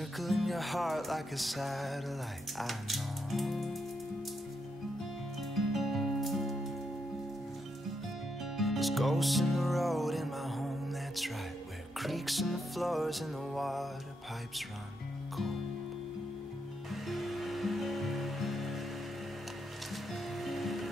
Circling your heart like a satellite, I know. There's ghosts in the road in my home, that's right. Where creaks in the floors and the water pipes run cold.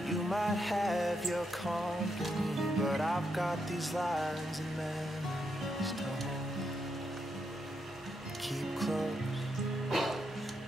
You might have your company, but I've got these lines and memories to hold. Keep close,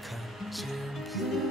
contemplate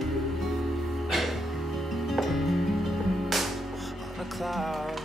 on a cloud.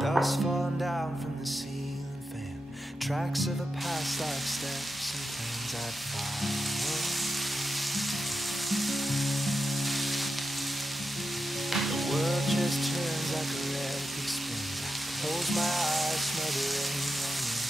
Dust falling down from the ceiling fan. Tracks of a past life steps and plans I'd like a red springs. I close my eyes, smell the rain on the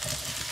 Thank